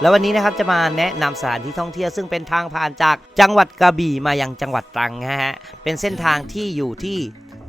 แล้ววันนี้นะครับจะมาแนะนำสถานที่ท่องเที่ยวซึ่งเป็นทางผ่านจากจังหวัดกระบี่มายังจังหวัดตรังนะฮะเป็นเส้นทางที่อยู่ที่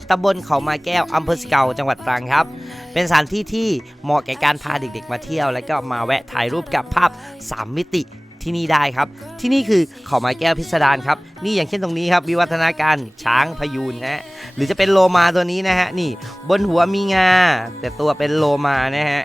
ตำบลเขาไม้แก้วอำเภอสะเกาจังหวัดตรังครับ เป็นสถานที่ที่เหมาะแก่การพาเด็กๆมาเที่ยว แล้วก็มาแวะถ่ายรูปกับภาพ 3 มิติที่นี่ได้ครับ ที่นี่คือเขาไม้แก้วพิสดารครับ นี่อย่างเช่นตรงนี้ครับวิวัฒนาการช้างพยูนนะฮะหรือจะเป็นโลมาตัวนี้นะฮะนี่บนหัวมีงาแต่ตัวเป็นโลมานะฮะ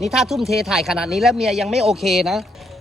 นี่ถ้าทุ่มเทถ่ายขนาดนี้แล้วเมียยังไม่โอเคนะ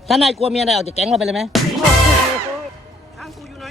ถ้านายกลัวเมียนายออกจากแก๊งเราไปเลยไหมช้างกูอยู่ไหน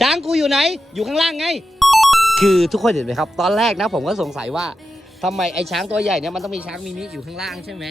ช้างกูอยู่ไหน อยู่ข้างล่างไง คือทุกคนเห็นไหมครับ ตอนแรกนะผมก็สงสัยว่าทำไมไอ้ช้างตัวใหญ่เนี่ยมันต้องมีช้างมินิอยู่ข้างล่างใช่ไหม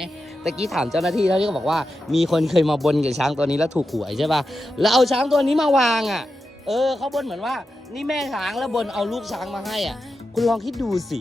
ตะกี้ถามเจ้าหน้าที่แล้วที่ก็บอกว่า มีคนเคยมาบนกับช้างตัวนี้แล้วถูกหวยใช่ป่ะ แล้วเอาช้างตัวนี้มาวางอะ เออเขาบนเหมือนว่า นี่แม่ช้างแล้วบนเอาลูกช้างมาให้อะ คุณลองคิดดูสิ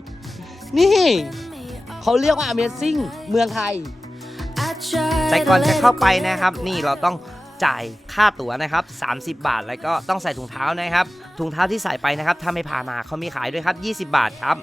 นี่ เขาเรียกว่า Amazing เมืองไทย แต่ก่อนจะเข้าไปนะครับ นี่เราต้องจ่ายค่าตั๋วนะครับ 30 บาท แล้วก็ต้องใส่ถุงเท้านะครับ ถุงเท้าที่ใส่ไปนะครับ ถ้าไม่พามาเขามีขายด้วยครับ 20 บาทครับ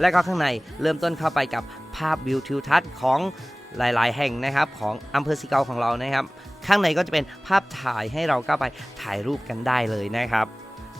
แล้วก็ข้างในเริ่มต้นเข้าไปกับภาพวิวทิวทัศน์ของหลาย ๆ แห่งนะครับ ของอำเภอสิเกาของเรานะครับ ข้างในก็จะเป็นภาพถ่ายให้เราก็ไปถ่ายรูปกันได้เลยนะครับ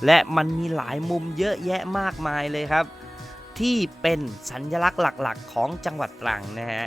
และมันมีหลายมุมเยอะแยะมากมายเลยครับ ที่เป็นสัญลักษณ์หลักๆ ของจังหวัดตรังนะฮะ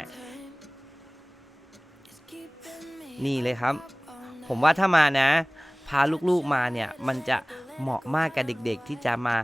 นี่เลยครับ ผมว่าถ้ามานะ พาลูกๆมาเนี่ย มันจะเหมาะมากกับเด็กๆ ที่จะมา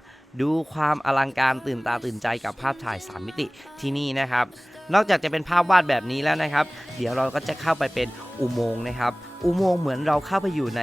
ดูความอลังการตื่นตาตื่นใจกับภาพถ่าย 3 มิติที่นี่นะครับ นอกจากจะเป็นภาพวาดแบบนี้แล้วนะครับ เดี๋ยวเราก็จะเข้าไปเป็นอุโมงค์นะครับ อุโมงค์เหมือนเราเข้าไปอยู่ใน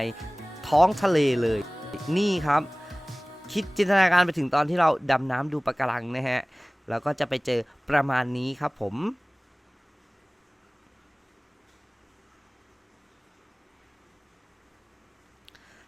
ท้องทะเลเลย นี่ครับ คิดจินตนาการไปถึงตอนที่เราดำน้ำดูปะการังนะฮะแล้วก็จะไปเจอประมาณนี้ครับผม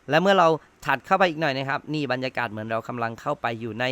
และเมื่อเราถัดเข้าไปอีกหน่อยนะครับ นี่บรรยากาศเหมือนเรากำลังเข้าไปอยู่ใน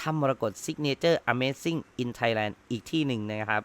ถ้ำมรกต Signature Amazing in Thailand อีกที่หนึ่งนะครับ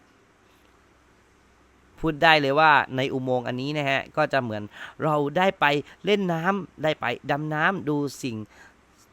พูดได้เลยว่าในอุโมงค์อันนี้นะฮะ ก็จะเหมือนเราได้ไปเล่นน้ำได้ไปดำน้ำดูสิ่ง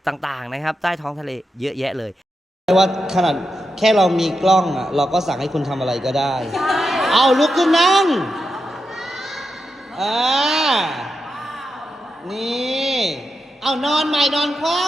ต่างๆนะครับ ใต้ท้องทะเลเยอะแยะเลยว่าขนาดแค่เรามีกล้องอะ เราก็สั่งให้คุณทำอะไรก็ได้ เอาลุกขึ้นนั่งอ่านี่ เอานอนใหม่นอนคว่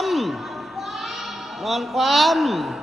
ำนอนคว่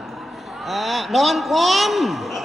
ำอ่านอนคว่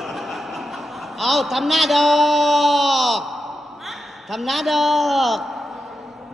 ำเอาทำหน้าดอกทำหน้าดอก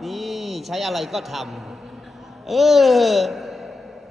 นี่ใช้อะไรก็ทำเออ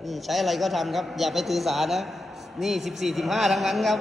นี่ใช้อะไรก็ทำครับ อย่าไปถือสานะ นี่สิบสี่สิบห้าทั้งนั้นครับ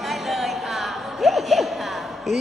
ใช่เลยค่ะจริงค่ะอี